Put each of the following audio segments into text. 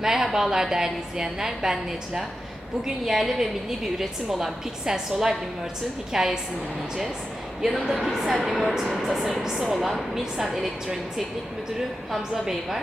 Merhabalar değerli izleyenler, ben Necla. Bugün yerli ve milli bir üretim olan Pixel Solar Inverter'ın hikayesini dinleyeceğiz. Yanımda Pixel Inverter'ın tasarımcısı olan Milsan Elektronik Teknik Müdürü Hamza Bey var.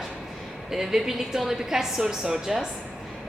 Ee, ve birlikte ona birkaç soru soracağız.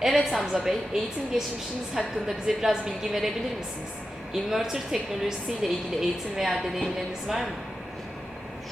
Evet Hamza Bey, eğitim geçmişiniz hakkında bize biraz bilgi verebilir misiniz? Inverter teknolojisiyle ilgili eğitim veya deneyimleriniz var mı?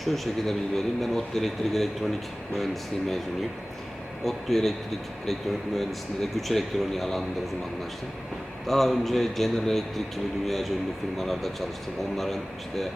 Şu şekilde bilgi vereyim. Ben ODTÜ Elektrik Elektronik Mühendisliği mezunuyum. ODTÜ Elektrik Elektronik Mühendisliğinde de güç elektroniği alanında uzmanlaştım. Daha önce General Electric gibi dünyaca ünlü firmalarda çalıştım. Onların işte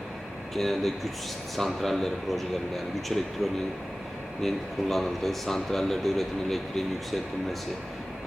genelde güç santralleri projelerinde yani güç elektroniğinin kullanıldığı, santrallerde üretilen elektriğin yükseltilmesi,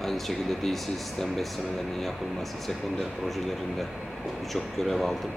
aynı şekilde DC sistem beslemelerinin yapılması, sekonder projelerinde birçok görev aldım.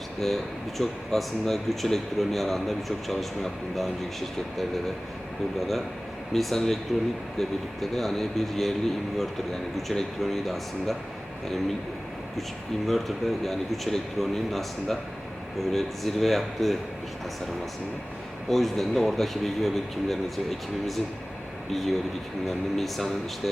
İşte birçok aslında güç elektroniği alanda birçok çalışma yaptım daha önceki şirketlerde de burada da. Milsan Elektronik ile birlikte de yani bir yerli inverter yani güç elektroniği de aslında yani güç inverter'da yani güç elektroniğinin aslında böyle zirve yaptığı bir tasarım aslında. O yüzden de oradaki bilgi ve birikimlerimizi ve ekibimizin bilgi ve birikimlerini Milsan'ın işte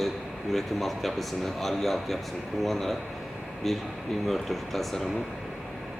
üretim altyapısını, ARGE altyapısını kullanarak bir inverter tasarımı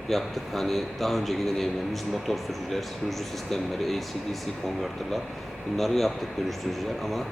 yaptık. Hani daha önceki deneyimlerimiz motor sürücüler, sürücü sistemleri, AC-DC konverterler bunları yaptık dönüştürücüler ama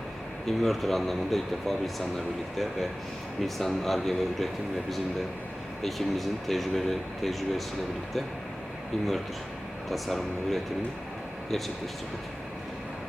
inverter anlamında ilk defa Milsan'la birlikte ve Milsan'ın ARGE ve üretim ve bizim de ekibimizin tecrübeli, tecrübesiyle birlikte inverter tasarım ve üretimini gerçekleştirdik.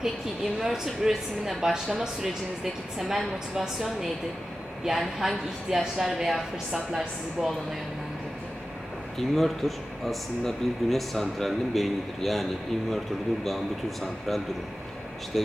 Peki inverter üretimine başlama sürecinizdeki temel motivasyon neydi? Yani hangi ihtiyaçlar veya fırsatlar sizi bu alana yönlendirdi? Inverter aslında bir güneş santralinin beynidir. Yani inverter durduğu an bütün santral durur. İşte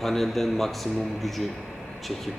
panelden maksimum gücü çekip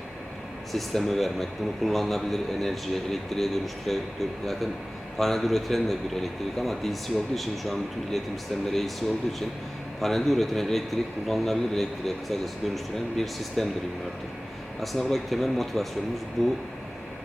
sisteme vermek, bunu kullanılabilir enerjiye, elektriğe dönüştüre, zaten panelde üretilen de bir elektrik ama DC olduğu için şu an bütün iletim sistemleri AC olduğu için panelde üretilen elektrik kullanılabilir elektriğe kısacası dönüştüren bir sistemdir inverter. Aslında buradaki temel motivasyonumuz bu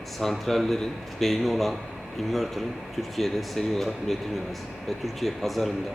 santrallerin beyni olan inverter'ın Türkiye'de seri olarak üretilmemesi ve Türkiye pazarında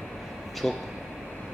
çok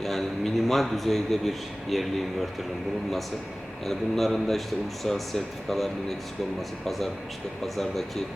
yani minimal düzeyde bir yerli inverter'ın bulunması yani bunların da işte uluslararası sertifikalarının eksik olması, pazar işte pazardaki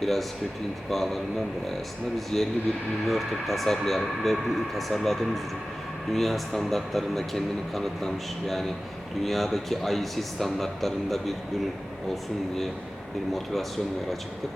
biraz kötü intibalarından dolayı aslında biz yerli bir inverter tasarlayalım ve bu tasarladığımız ürün dünya standartlarında kendini kanıtlamış yani dünyadaki IEC standartlarında bir ürün olsun diye bir motivasyonla yola çıktık.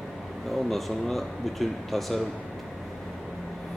Ve ondan sonra bütün tasarım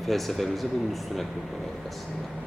felsefemizi bunun üstüne kurduk aslında.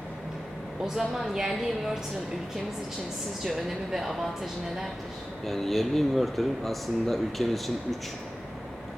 O zaman yerli inverter'ın ülkemiz için sizce önemi ve avantajı nelerdir? Yani yerli inverter'ın aslında ülkemiz için 3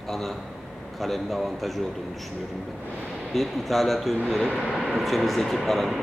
ana kalemde avantajı olduğunu düşünüyorum ben. Bir, ithalat önleyerek ülkemizdeki paranın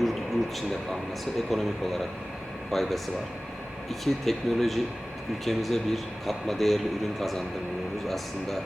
yurt, yurt içinde kalması, ekonomik olarak faydası var. İki, teknoloji ülkemize bir katma değerli ürün kazandırıyoruz aslında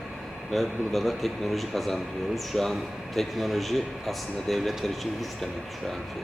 ve burada da teknoloji kazandırıyoruz. Şu an teknoloji aslında devletler için güç demek şu anki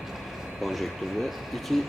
konjonktürde. İki,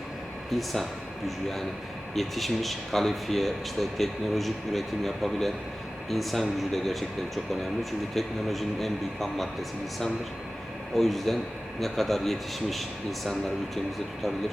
insan gücü yani yetişmiş, kalifiye, işte teknolojik üretim yapabilen insan gücü de gerçekten çok önemli. Çünkü teknolojinin en büyük ham maddesi insandır. O yüzden ne kadar yetişmiş insanları ülkemizde tutabilir,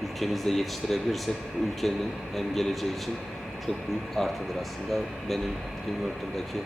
ülkemizde yetiştirebilirsek bu ülkenin hem geleceği için çok büyük artıdır aslında. Benim inverter'daki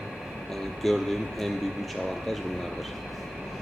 yani gördüğüm en büyük üç avantaj bunlardır.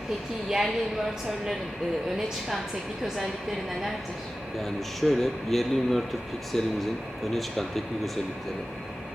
Peki yerli inverterlerin e, öne çıkan teknik özellikleri nelerdir? Yani şöyle yerli inverter pikselimizin öne çıkan teknik özellikleri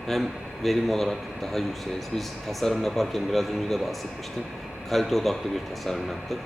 hem verim olarak daha yükseğiz. Biz tasarım yaparken biraz önce de bahsetmiştim. Kalite odaklı bir tasarım yaptık.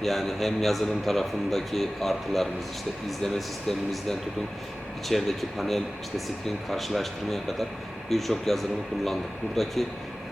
Yani hem yazılım tarafındaki artılarımız işte izleme sistemimizden tutun içerideki panel işte screen karşılaştırmaya kadar birçok yazılımı kullandık. Buradaki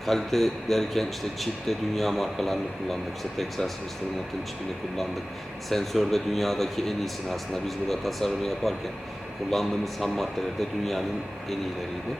kalite derken işte çipte dünya markalarını kullandık. İşte Texas Instruments'ın çipini kullandık. Sensörde dünyadaki en iyisini aslında biz burada tasarımı yaparken kullandığımız ham maddeler de dünyanın en iyileriydi.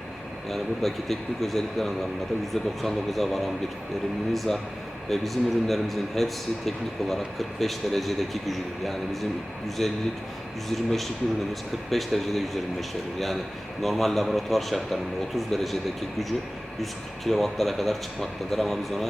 Yani buradaki teknik özellikler anlamında da %99'a varan bir verimimiz var. Ve bizim ürünlerimizin hepsi teknik olarak 45 derecedeki gücüdür. Yani bizim 150'lik, 125'lik ürünümüz 45 derecede 125 verir. Yani normal laboratuvar şartlarında 30 derecedeki gücü 140 kilowattlara kadar çıkmaktadır ama biz ona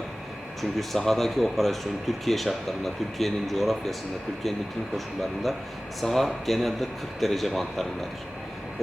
çünkü sahadaki operasyon Türkiye şartlarında, Türkiye'nin coğrafyasında, Türkiye'nin iklim koşullarında saha genelde 40 derece bantlarındadır.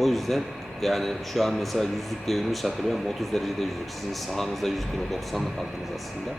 O yüzden yani şu an mesela yüzlük diye ürün satılıyor ama 30 derecede yüzlük. Sizin sahanızda 100 kilo 90'lık aldınız aslında.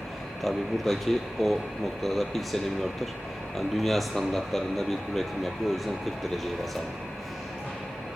Tabii buradaki o noktada da piksel inverter yani dünya standartlarında bir üretim yapıyor. O yüzden 40 dereceyi baz aldı.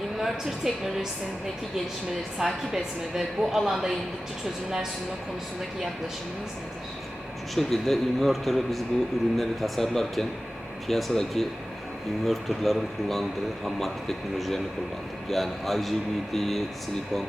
Inverter teknolojisindeki gelişmeleri takip etme ve bu alanda yenilikçi çözümler sunma konusundaki yaklaşımınız nedir? Şu şekilde inverter'ı biz bu ürünleri tasarlarken piyasadaki inverter'ların kullandığı ham madde teknolojilerini kullandık. Yani IGBT'yi, silikon,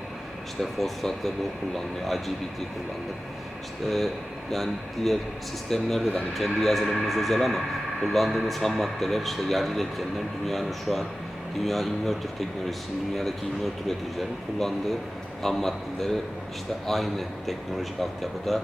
işte fosfatı bu kullanılıyor. IGBT kullandık. İşte yani diğer sistemlerde de hani kendi yazılımımız özel ama kullandığımız ham maddeler işte yerli iletkenler dünyanın şu an dünya inverter teknolojisinin, dünyadaki inverter üreticilerin kullandığı ham maddeleri işte aynı teknolojik altyapıda,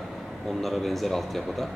onlara benzer altyapıda.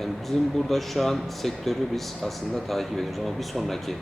Yani bizim burada şu an sektörü biz aslında takip ediyoruz ama bir sonraki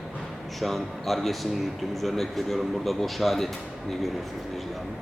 şu an Arges'ini yürüttüğümüz örnek veriyorum burada boş halini görüyorsunuz Necla Hanım.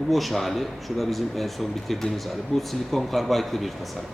Bu boş hali, şurada bizim en son bitirdiğimiz hali. Bu silikon karbaytlı bir tasarım.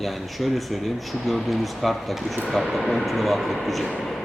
Yani şöyle söyleyeyim, şu gördüğünüz kartta, küçük kartta 10 kW'lık gücü,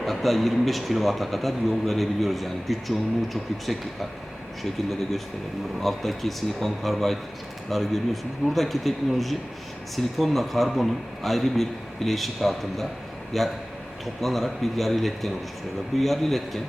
hatta 25 kW'a kadar yol verebiliyoruz yani. Güç yoğunluğu çok yüksek bir kart. Şu şekilde de gösterebilirim. Alttaki silikon karbaytları görüyorsunuz. Buradaki teknoloji silikonla karbonun ayrı bir bileşik altında ya, toplanarak bir yarı iletken oluşturuyor. Ve bu yarı iletken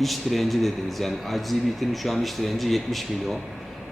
iç direnci dediğiniz yani IGBT'nin şu an iç direnci 70 milyon.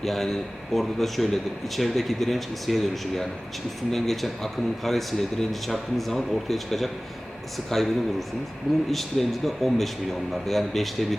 Yani orada da şöyledir. İçerideki direnç ısıya dönüşür yani. Üstünden geçen akımın karesiyle direnci çarptığınız zaman ortaya çıkacak ısı kaybını vurursunuz. Bunun iç direnci de 15 milyonlarda yani 5'te 1.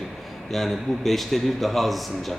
Yani bu 5'te 1 daha az ısınacak.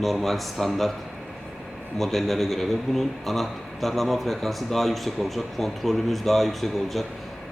Normal standart modellere göre ve bunun anahtarlama frekansı daha yüksek olacak, kontrolümüz daha yüksek olacak,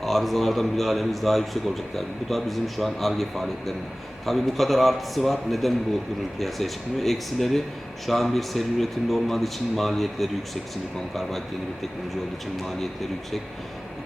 arızalardan müdahalemiz daha yüksek olacak. Yani bu da bizim şu an ARGE faaliyetlerinde. Tabii bu kadar artısı var. Neden bu ürün piyasaya çıkmıyor? Eksileri şu an bir seri üretimde olmadığı için maliyetleri yüksek. Silikon karbonat yeni bir teknoloji olduğu için maliyetleri yüksek.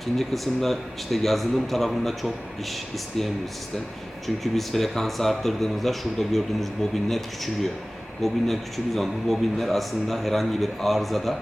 İkinci kısımda işte yazılım tarafında çok iş isteyen bir sistem. Çünkü biz frekansı arttırdığımızda şurada gördüğünüz bobinler küçülüyor. Bobinler küçüldüğü zaman bu bobinler aslında herhangi bir arızada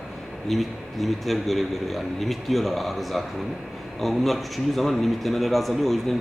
limit limitler görev görüyor. Yani limitliyorlar arıza akımını. Ama bunlar küçüldüğü zaman limitlemeleri azalıyor. O yüzden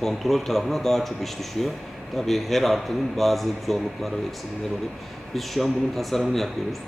kontrol tarafına daha çok iş düşüyor. Tabii her artının bazı zorlukları ve eksiklikleri oluyor. Biz şu an bunun tasarımını yapıyoruz.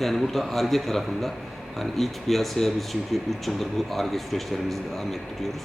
Yani burada ARGE tarafında hani ilk piyasaya biz çünkü 3 yıldır bu ARGE süreçlerimizi devam ettiriyoruz.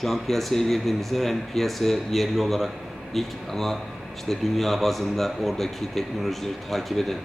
Şu an piyasaya girdiğimizde hem piyasaya yerli olarak ilk ama işte dünya bazında oradaki teknolojileri takip eden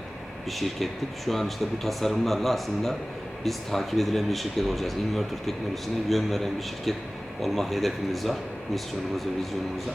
bir şirkettik. Şu an işte bu tasarımlarla aslında biz takip edilen bir şirket olacağız. Inverter teknolojisine yön veren bir şirket olma hedefimiz var. Misyonumuz ve vizyonumuzda.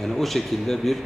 Yani o şekilde bir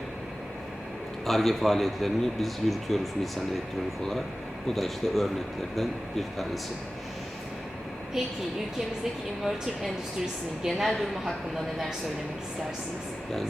ARGE faaliyetlerini biz yürütüyoruz Nisan Elektronik olarak. Bu da işte örneklerden bir tanesi. Peki ülkemizdeki inverter endüstrisinin genel durumu hakkında neler söylemek istersiniz? Yani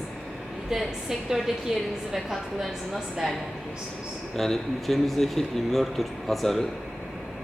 Bir de sektördeki yerinizi ve katkılarınızı nasıl değerlendiriyorsunuz? Yani ülkemizdeki inverter pazarı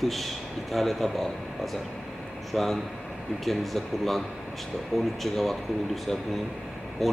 dış ithalata bağlı bir pazar. Şu an ülkemizde kurulan işte 13 GW kurulduysa bunun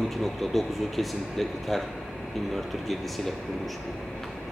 12.9'u kesinlikle ithal inverter girdisiyle kurulmuş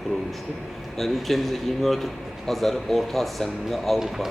kurulmuştur. Yani ülkemizdeki inverter pazarı Orta Asya'nın ve Avrupa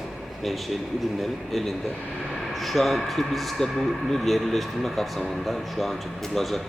menşeli ürünlerin elinde. Şu anki biz işte bunu yerleştirme kapsamında şu anki kurulacak,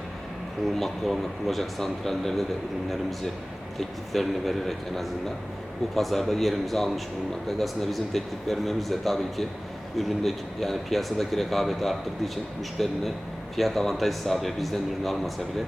kurulmakta olan kurulacak santrallerde de ürünlerimizi tekliflerini vererek en azından bu pazarda yerimizi almış bulunmaktayız. Aslında bizim teklif vermemiz de tabii ki üründeki yani piyasadaki rekabeti arttırdığı için müşterine fiyat avantajı sağlıyor. Bizden ürün almasa bile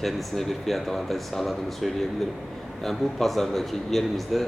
kendisine bir fiyat avantajı sağladığını söyleyebilirim. Yani bu pazardaki yerimizde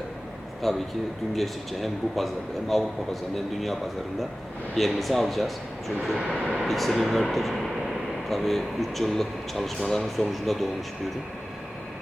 tabii ki gün geçtikçe hem bu pazarda hem Avrupa pazarında hem dünya pazarında yerimizi alacağız. Çünkü Pixel Inverter tabii 3 yıllık çalışmaların sonucunda doğmuş bir ürün.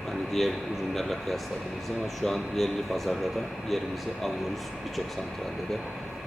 Hani diğer ürünlerle kıyasladığımızda ama şu an yerli pazarda da yerimizi alıyoruz. Birçok santralde de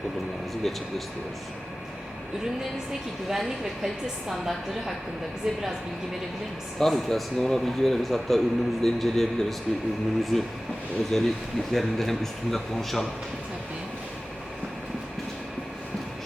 bulunmamızı gerçekleştiriyoruz. Ürünlerinizdeki güvenlik ve kalite standartları hakkında bize biraz bilgi verebilir misiniz? Tabii ki aslında ona bilgi veririz. Hatta ürünümüzü de inceleyebiliriz. Bir ürünümüzü özelliklerinde hem üstünde konuşalım. Tabii.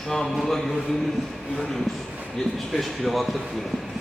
Şu an burada gördüğünüz ürünümüz 75 kW'lık bir ürün.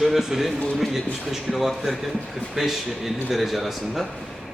Şöyle söyleyeyim bu ürün 75 kW derken 45 ile 50 derece arasında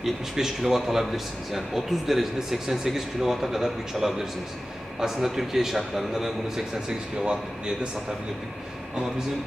75 kW alabilirsiniz. Yani 30 derecede 88 kW'a kadar güç alabilirsiniz. Aslında Türkiye şartlarında ben bunu 88 kW diye de satabilirdim. Ama bizim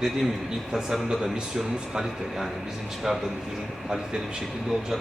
dediğim gibi ilk tasarımda da misyonumuz kalite. Yani bizim çıkardığımız ürün kaliteli bir şekilde olacak.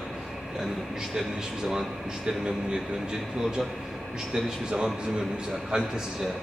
Yani müşterinin hiçbir zaman müşteri memnuniyeti öncelikli olacak. Müşteri hiçbir zaman bizim ürünümüze kalitesiz yani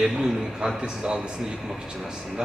yerli ürünün kalitesiz algısını yıkmak için aslında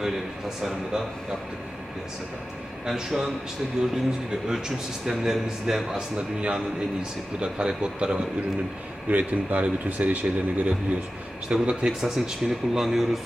böyle bir tasarımı da yaptık piyasada. Yani şu an işte gördüğümüz gibi ölçüm sistemlerimizle aslında dünyanın en iyisi. Burada kare kodları var, ürünün üretim tarihi bütün seri şeylerini görebiliyoruz. İşte burada Texas'ın çipini kullanıyoruz.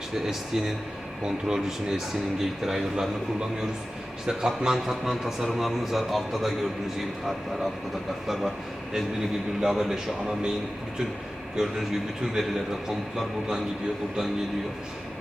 İşte ST'nin kontrolcüsünü, ST'nin gate driver'larını kullanıyoruz. İşte katman katman tasarımlarımız var. Altta da gördüğünüz gibi kartlar, altta da kartlar var. Ezberi birbiriyle haberleşiyor. Ana main bütün gördüğünüz gibi bütün verilerde komutlar buradan gidiyor, buradan geliyor.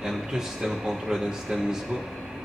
Yani bütün sistemi kontrol eden sistemimiz bu.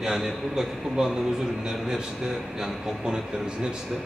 Yani buradaki kullandığımız ürünlerin hepsi de yani komponentlerimizin hepsi de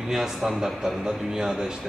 dünya standartlarında, dünyada işte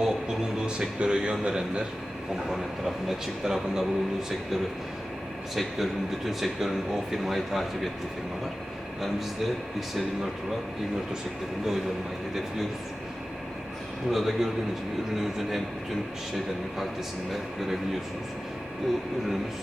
o bulunduğu sektöre yön verenler komponent tarafında, çip tarafında bulunduğu sektörü sektörün, bütün sektörün o firmayı takip ettiği firmalar. Yani biz de Pixel Inverter'la inverter sektöründe oynamayı hedefliyoruz. Burada da gördüğünüz gibi ürünümüzün hem bütün şeylerini kalitesini de görebiliyorsunuz. Bu ürünümüz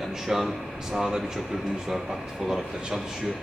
yani şu an sahada birçok ürünümüz var. Aktif olarak da çalışıyor.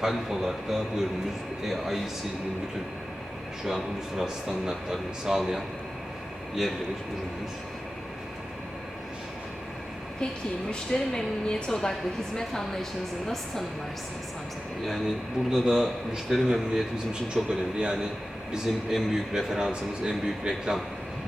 Kalite olarak da bu ürünümüz AIC'nin bütün şu an uluslararası standartlarını sağlayan yerli bir ürünümüz. Peki müşteri memnuniyeti odaklı hizmet anlayışınızı nasıl tanımlarsınız Hamza Bey? Yani burada da müşteri memnuniyeti bizim için çok önemli. Yani bizim en büyük referansımız, en büyük reklam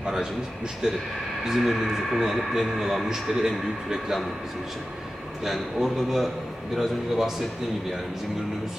aracımız müşteri. Bizim ürünümüzü kullanıp memnun olan müşteri en büyük reklamdır bizim için. Yani orada da biraz önce de bahsettiğim gibi yani bizim ürünümüz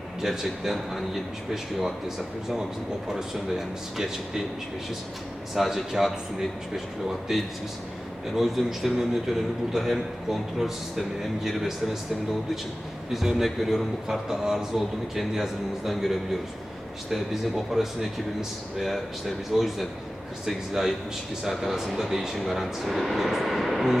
gerçekten hani 75 kW diye satıyoruz ama bizim operasyonda yani biz gerçekte 75'iz. Sadece kağıt üstünde 75 kW değiliz biz. Yani o yüzden müşteri memnuniyeti önemli. Burada hem kontrol sistemi hem geri besleme sisteminde olduğu için biz örnek veriyorum bu kartta arıza olduğunu kendi yazılımımızdan görebiliyoruz. İşte bizim operasyon ekibimiz veya işte biz o yüzden 48 ila 72 saat arasında değişim garantisi verebiliyoruz. Bunun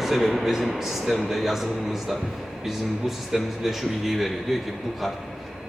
sebebi bizim sistemde, yazılımımızda bizim bu sistemimiz bize şu bilgiyi veriyor. Diyor ki bu kart,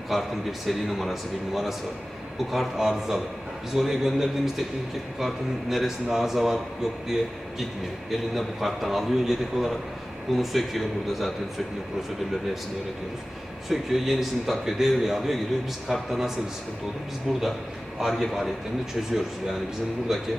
bu kartın bir seri numarası, bir numarası var. Bu kart arızalı. Biz oraya gönderdiğimiz teknik bu kartın neresinde arıza var yok diye gitmiyor. Elinde bu karttan alıyor yedek olarak. Bunu söküyor. Burada zaten sökme prosedürlerini hepsini öğretiyoruz. Söküyor, yenisini takıyor, devreye alıyor, geliyor. Biz kartta nasıl bir sıkıntı olur? Biz burada ARGE faaliyetlerini çözüyoruz. Yani bizim buradaki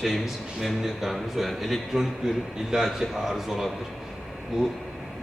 şeyimiz, memnuniyet garantimiz o. Yani elektronik bir ürün illaki arıza olabilir. Bu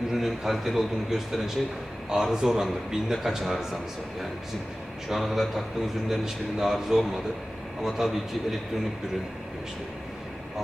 ürünün kaliteli olduğunu gösteren şey arıza oranıdır. Binde kaç arızamız var? Yani bizim şu ana kadar taktığımız ürünlerin hiçbirinde arıza olmadı. Ama tabii ki elektronik bir ürün işte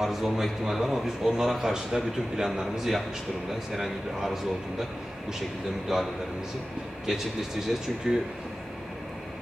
arıza olma ihtimali var ama biz onlara karşı da bütün planlarımızı yapmış durumdayız. Herhangi bir arıza olduğunda bu şekilde müdahalelerimizi gerçekleştireceğiz. Çünkü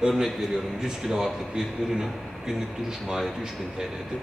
örnek veriyorum 100 kW'lık bir ürünün günlük duruş maliyeti 3000 TL'dir.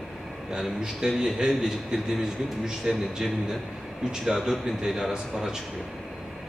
Yani müşteriye her geciktirdiğimiz gün müşterinin cebinden 3 ila 4000 TL arası para çıkıyor.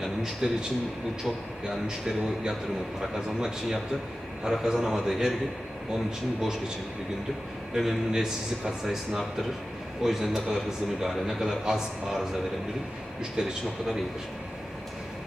Yani müşteri için bu çok yani müşteri o yatırımı para kazanmak için yaptı. Para kazanamadığı her gün onun için boş geçen bir gündür. Ve memnuniyetsizlik kat sayısını arttırır. O yüzden ne kadar hızlı müdahale, ne kadar az arıza veren ürün müşteri için o kadar iyidir.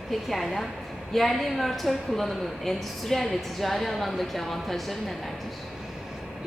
Pekala. Yerli invertör kullanımının endüstriyel ve ticari alandaki avantajları nelerdir?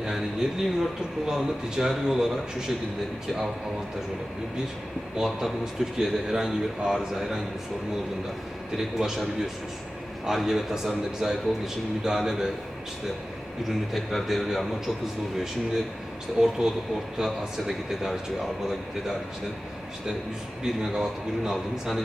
Yani yerli invertör kullanımı ticari olarak şu şekilde iki av- avantaj olabiliyor. Bir, muhatabınız Türkiye'de herhangi bir arıza, herhangi bir sorun olduğunda direkt ulaşabiliyorsunuz. Ar-Ge ve tasarım da bize ait olduğu için müdahale ve işte ürünü tekrar devreye alma çok hızlı oluyor. Şimdi işte Orta, Orta Asya'daki tedarikçi ve Avrupa'daki tedarikçiden işte 101 megawattlık ürün aldığınız hani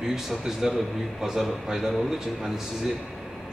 büyük satıcılar ve büyük pazar payları olduğu için hani sizi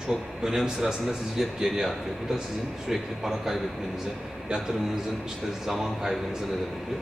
çok önem sırasında sizi hep geriye atıyor. Bu da sizin sürekli para kaybetmenize, yatırımınızın işte zaman kaybınıza neden oluyor.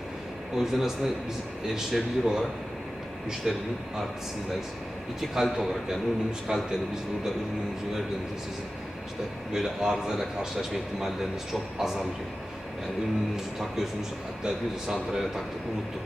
O yüzden aslında biz erişilebilir olarak müşterinin artısındayız. İki kalite olarak yani ürünümüz kaliteli. Biz burada ürünümüzü verdiğimizde sizin işte böyle arızayla karşılaşma ihtimalleriniz çok azalıyor. Yani ürününüzü takıyorsunuz hatta diyoruz santrale taktık unuttuk.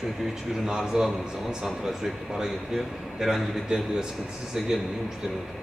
Çünkü hiç ürün arızalandığı zaman santral sürekli para getiriyor. Herhangi bir derdi ve sıkıntı size gelmiyor, müşteri ödüyor.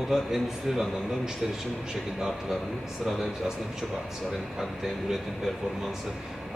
O da endüstriyel anlamda müşteri için bu şekilde artılarını sıralayabilir. Aslında birçok artısı var. Hem kalite hem üretim performansı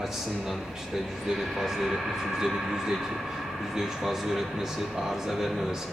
açısından işte yüzde bir fazla üretmesi, yüzde bir, yüzde iki, yüzde üç fazla üretmesi, arıza vermemesi.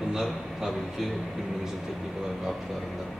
Bunlar tabii ki ürünümüzün teknik olarak artılarından.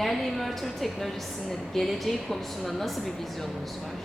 Yerli invertör teknolojisinin geleceği konusunda nasıl bir vizyonunuz var?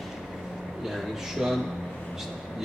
Yani şu an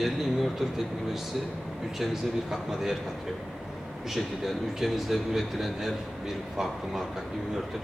yerli invertör teknolojisi ülkemize bir katma değer katıyor. Bu şekilde yani ülkemizde üretilen her bir farklı marka inverter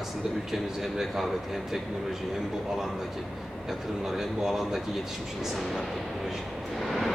aslında ülkemizi hem rekabeti hem teknoloji hem bu alandaki yatırımları hem bu alandaki yetişmiş insanlar teknolojik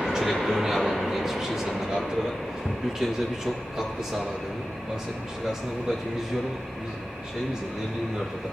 güç elektronik alanında yetişmiş insanları arttırarak ülkemize birçok katkı sağladığını bahsetmiştik. Aslında buradaki vizyonu biz- şeyimiz de yerli inverter'da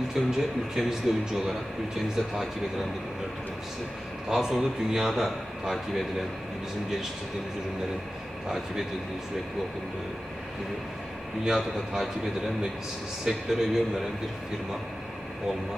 ilk önce ülkemizde öncü olarak ülkemizde takip edilen bir inverter üreticisi. Daha sonra da dünyada takip edilen bizim geliştirdiğimiz ürünlerin takip edildiği, sürekli okunduğu gibi dünyada da takip edilen ve sektöre yön veren bir firma olma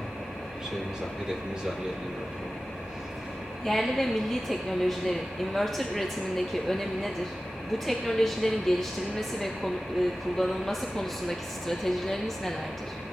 şeyimiz var, hedefimiz var yerli. Yerli ve milli teknolojilerin inverter üretimindeki önemi nedir? Bu teknolojilerin geliştirilmesi ve e, kullanılması konusundaki stratejileriniz nelerdir?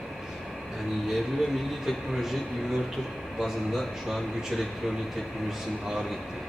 Yani yerli ve milli teknoloji inverter bazında şu an güç elektronik teknolojisinin ağır gittiği.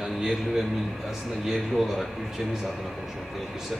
Yani yerli ve milli, aslında yerli olarak ülkemiz adına konuşmak gerekirse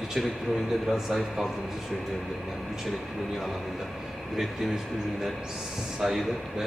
güç elektroniğinde biraz zayıf kaldığımızı söyleyebilirim. Yani güç elektroniği alanında ürettiğimiz ürünler sayılı ve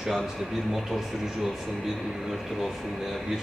şu an işte bir motor sürücü olsun, bir inverter olsun veya bir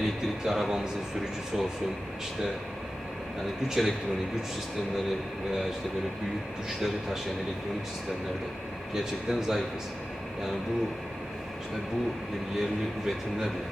elektrikli arabamızın sürücüsü olsun, işte yani güç elektroniği, güç sistemleri veya işte böyle büyük güçleri taşıyan elektronik sistemlerde gerçekten zayıfız. Yani bu işte bu gibi yerli üretimlerle,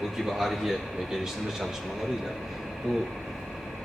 bu gibi ARGE ve geliştirme çalışmalarıyla bu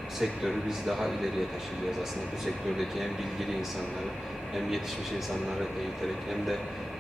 sektörü biz daha ileriye taşıyacağız aslında. Bu sektördeki hem bilgili insanları hem yetişmiş insanları eğiterek hem de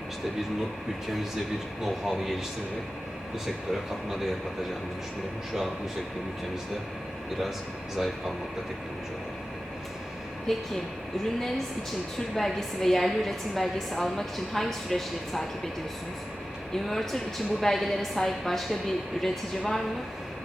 işte bir ülkemizde bir know-how geliştirerek bu sektöre katma değer katacağını düşünüyorum. Şu an bu sektör ülkemizde biraz zayıf kalmakta teknoloji olarak. Peki, ürünleriniz için tür belgesi ve yerli üretim belgesi almak için hangi süreçleri takip ediyorsunuz? Inverter için bu belgelere sahip başka bir üretici var mı?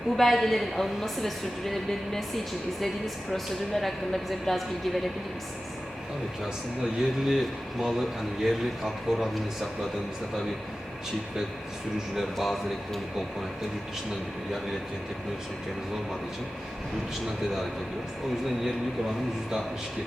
Bu belgelerin alınması ve sürdürülebilmesi için izlediğiniz prosedürler hakkında bize biraz bilgi verebilir misiniz? Tabii ki aslında yerli malı, hani yerli katkı oranını hesapladığımızda tabii çip ve sürücüler bazı elektronik komponentler yurt dışından geliyor. Yarı iletken teknolojisi ülkemizde olmadığı için yurt dışından tedarik ediyoruz. O yüzden yerlilik oranımız %62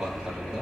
bantlarında.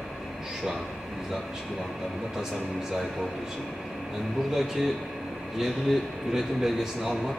Şu an %62 bantlarında tasarımın bize ait olduğu için. Yani buradaki yerli üretim belgesini almak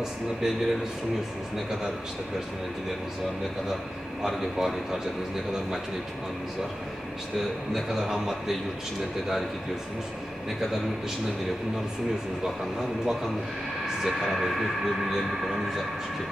aslında belgelerinizi sunuyorsunuz. Ne kadar işte personel gideriniz var, ne kadar ARGE faaliyet harcadınız, ne kadar makine ekipmanınız var, işte ne kadar ham maddeyi yurt dışından tedarik ediyorsunuz, ne kadar yurt dışından geliyor. Bunları sunuyorsunuz bakanlığa. Bunu bakanlık size karar veriyor. Bu ürünün yerlilik oranı 162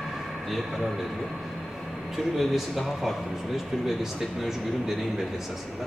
diye karar veriyor. Tür belgesi daha farklı bir süreç. Tür belgesi teknolojik ürün deneyim belgesi aslında.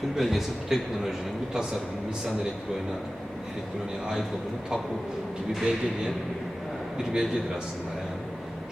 Tür belgesi bu teknolojinin, bu tasarımın Nisan elektroniğe, elektroniğe ait olduğunu tapu gibi belgeleyen bir belgedir aslında yani.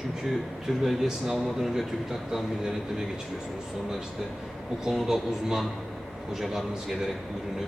Çünkü tür belgesini almadan önce TÜBİTAK'tan bir denetleme geçiriyorsunuz. Sonra işte bu konuda uzman hocalarımız gelerek ürünü,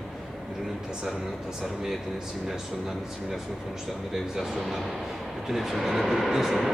ürünün tasarımını, tasarım heyetini, simülasyonlarını, simülasyon sonuçlarını, revizasyonlarını, bütün hepsini denetledikten sonra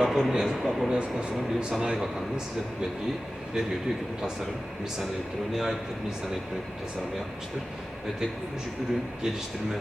raporunu yazıp, raporu yazdıktan sonra Bilim Sanayi Bakanlığı size bu belgeyi veriyor. Diyor ki bu tasarım Nisan Elektronik'e aittir. Nisan Elektronik bu tasarımı yapmıştır. Ve teknolojik ürün geliştirme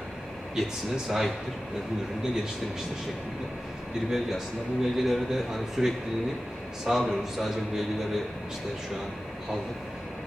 yetisine sahiptir. Ve bu ürünü de geliştirmiştir şeklinde bir belge aslında. Bu belgeleri de hani sürekliliğini sağlıyoruz. Sadece bu belgeleri işte şu an aldık.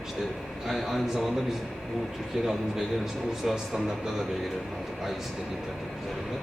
İşte aynı, aynı zamanda biz bu Türkiye'de aldığımız belgelerin için uluslararası standartlarda da belgelerini aldık. IEC dediği internet üzerinde.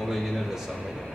O belgeleri de sağladık.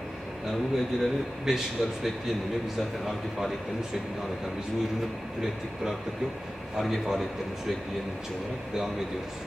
Yani bu belgeleri 5 yıllar sürekli yeniliyor. Biz zaten ARGE faaliyetlerini sürekli devam ediyoruz. Biz bu ürünü ürettik, bıraktık yok. ARGE faaliyetlerini sürekli yenilikçi olarak devam ediyoruz.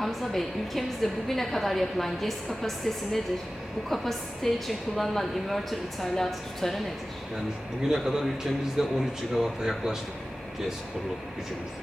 Hamza Bey, ülkemizde bugüne kadar yapılan GES kapasitesi nedir? Bu kapasite için kullanılan inverter ithalatı tutarı nedir? Yani bugüne kadar ülkemizde 13 GW'a yaklaştık GES kurulu gücümüz.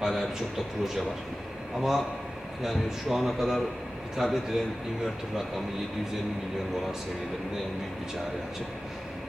Hala birçok da proje var. Ama yani şu ana kadar ithal edilen inverter rakamı 750 milyon dolar seviyelerinde en büyük bir cari açık.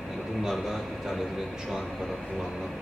Yani bunlar da ithal edilen şu ana kadar kullanılan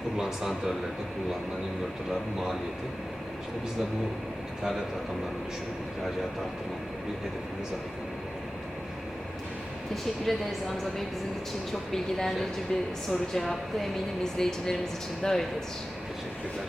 kurulan santrallerde kullanılan inverterlerin maliyeti. İşte biz de bu ithalat rakamlarını düşürüp ihracatı arttırmak bir hedefimiz var. Teşekkür ederiz Hamza Bey. Bizim için çok bilgilendirici bir soru cevaptı. Eminim izleyicilerimiz için de öyledir. Teşekkürler.